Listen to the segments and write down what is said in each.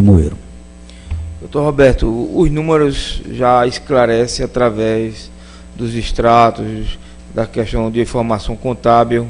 Limoeiro. Doutor Roberto, os números já esclarecem através dos extratos, da questão de informação contábil,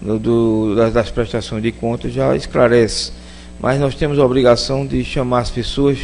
do, das, das prestações de contas, já esclarece. Mas nós temos a obrigação de chamar as pessoas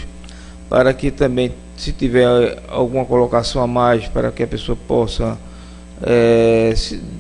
para que também, se tiver alguma colocação a mais, para que a pessoa possa é,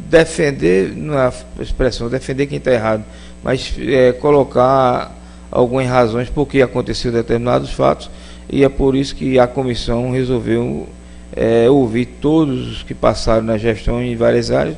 defender, não é a expressão, defender quem está errado, mas é, colocar algumas razões por que aconteceu determinados fatos e é por isso que a comissão resolveu é, ouvir todos os que passaram na gestão em várias áreas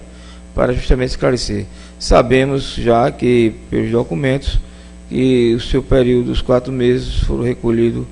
para justamente esclarecer. Sabemos já que, pelos documentos, que o seu período, os quatro meses, foram recolhidos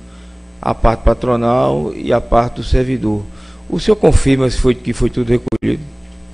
a parte patronal e a parte do servidor. O senhor confirma se foi, que foi tudo recolhido?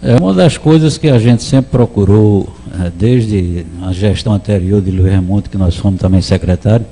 É uma das coisas que a gente sempre procurou, é, desde a gestão anterior de Luiz Remonte, que nós fomos também secretário,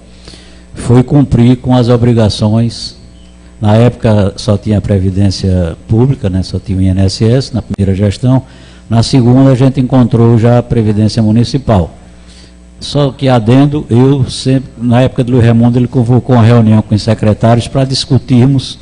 foi cumprir com as obrigações. Na época só tinha a Previdência Pública, né, só tinha o INSS na primeira gestão. Na segunda a gente encontrou já a Previdência Municipal. Só que adendo, eu sempre, na época de Luiz Remundo, ele convocou uma reunião com os secretários para discutirmos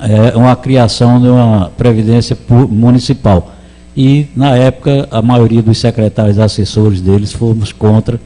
é, uma criação de uma Previdência Municipal. E, na época, a maioria dos secretários assessores deles fomos contra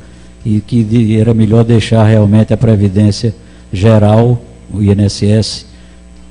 e que era melhor deixar realmente a Previdência Geral, o INSS,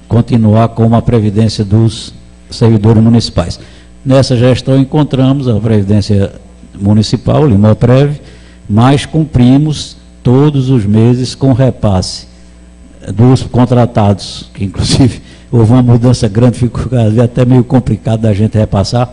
continuar como a Previdência dos servidores municipais. Nessa gestão encontramos a Previdência Municipal, Limoprev, mas cumprimos todos os meses com repasse dos contratados, que inclusive houve uma mudança grande, ficou até meio complicado da gente repassar,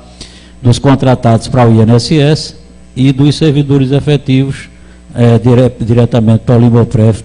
dos contratados para o INSS e dos servidores efetivos é, dire, diretamente para o Limbopref,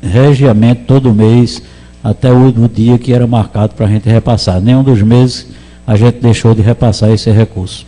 regiamente todo mês, até o dia que era marcado para a gente repassar. Nenhum dos meses a gente deixou de repassar esse recurso.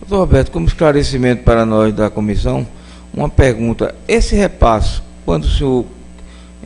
Doutor Roberto, como esclarecimento para nós da comissão, uma pergunta. Esse repasso, quando o senhor,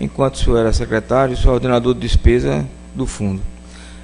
enquanto o senhor era secretário, o senhor é ordenador de despesa do fundo,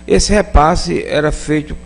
esse repasse era feito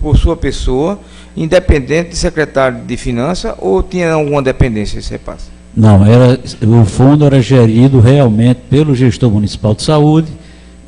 por sua pessoa independente de secretário de finanças ou tinha alguma dependência esse repasse? Não, era, o fundo era gerido realmente pelo gestor municipal de saúde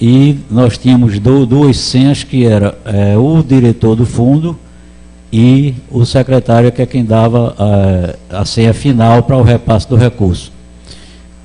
e nós tínhamos duas senhas que era é, o diretor do fundo e o secretário que é quem dava é, a senha final para o repasse do recurso.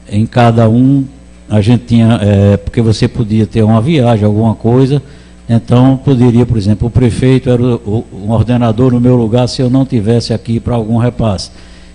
Em cada um a gente tinha, é, porque você podia ter uma viagem, alguma coisa, então, poderia, por exemplo, o prefeito era o, um ordenador no meu lugar se eu não tivesse aqui para algum repasse.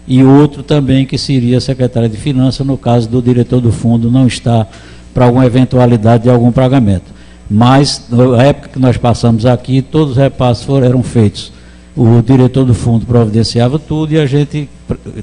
E outro também que seria secretário de Finanças, no caso do diretor do fundo não estar para alguma eventualidade de algum pagamento. Mas, na época que nós passamos aqui, todos os repasses foram, eram feitos. O diretor do fundo providenciava tudo e a gente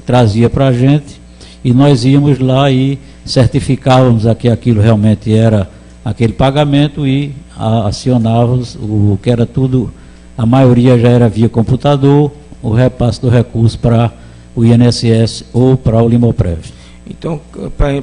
trazia para a gente e nós íamos lá e certificávamos que aquilo realmente era aquele pagamento e acionávamos o que era tudo, a maioria já era via computador, o repasse do recurso para o INSS ou para o Limoprev. Então,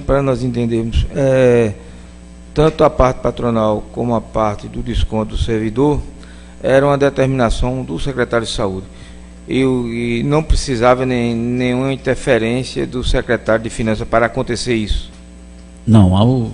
para nós entendermos, é, tanto a parte patronal como a parte do desconto do servidor era uma determinação do secretário de saúde. E, e não precisava nem, nenhuma interferência do secretário de finanças para acontecer isso. Não, ao,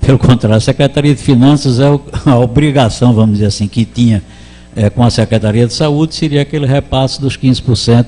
pelo contrário, a Secretaria de Finanças é a obrigação, vamos dizer assim, que tinha é, com a Secretaria de Saúde, seria aquele repasse dos 15%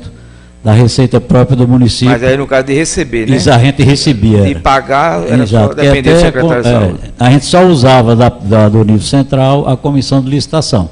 da receita própria do município. Mas aí no caso de receber, né? Isso a gente recebia. De pagar era Exato, só depender do secretário de é, saúde. a gente só usava da, da, do nível central a comissão de licitação.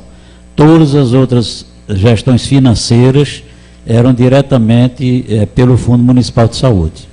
Todas as outras gestões financeiras eram diretamente é, pelo Fundo Municipal de Saúde.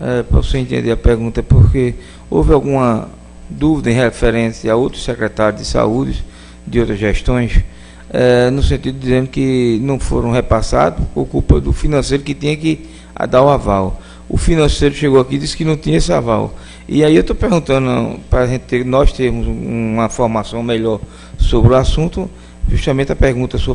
É, para você entender a pergunta, é porque houve alguma dúvida em referência a outros secretários de saúde de outras gestões, é, no sentido de dizendo que não foram repassados por culpa do financeiro que tinha que dar o aval. O financeiro chegou aqui e disse que não tinha esse aval. E aí eu estou perguntando para ter, nós termos uma formação melhor sobre o assunto, justamente a pergunta da sua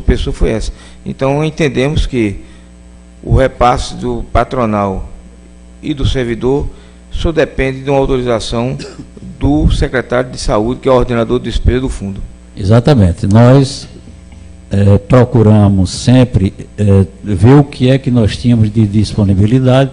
pessoa foi essa. Então entendemos que o repasse do patronal e do servidor só depende de uma autorização do secretário de saúde, que é o ordenador de despesa do fundo. Exatamente. Nós é, procuramos sempre é, ver o que é que nós tínhamos de disponibilidade,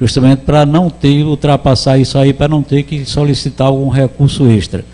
justamente para não ter, ultrapassar isso aí, para não ter que solicitar algum recurso extra.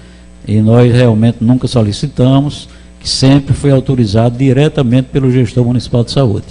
E nós realmente nunca solicitamos, que sempre foi autorizado diretamente pelo gestor municipal de saúde.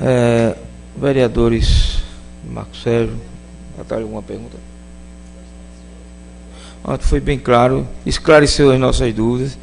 É, vereadores Marco Sérgio, Natália, alguma pergunta? Foi bem claro, esclareceu as nossas dúvidas.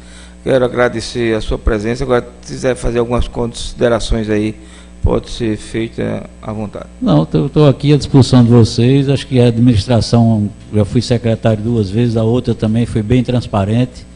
Quero agradecer a sua presença. Agora, se quiser fazer algumas considerações aí, pode ser feita à vontade. Não, estou aqui à disposição de vocês. Acho que a administração, já fui secretário duas vezes, a outra também foi bem transparente.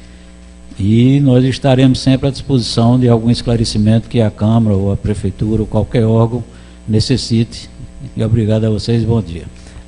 E nós estaremos sempre à disposição de algum esclarecimento que a Câmara ou a Prefeitura ou qualquer órgão necessite. E obrigado a vocês, bom dia.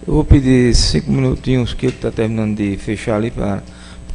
Eu vou pedir cinco minutinhos que ele está terminando de fechar ali para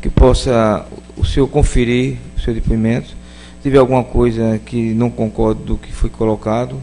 que possa o senhor conferir o seu depoimento. Se tiver alguma coisa que não concorde do que foi colocado,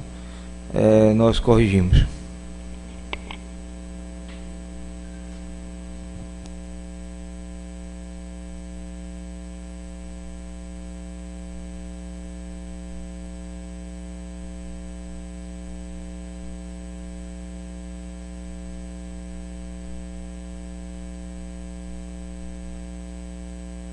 é, nós corrigimos.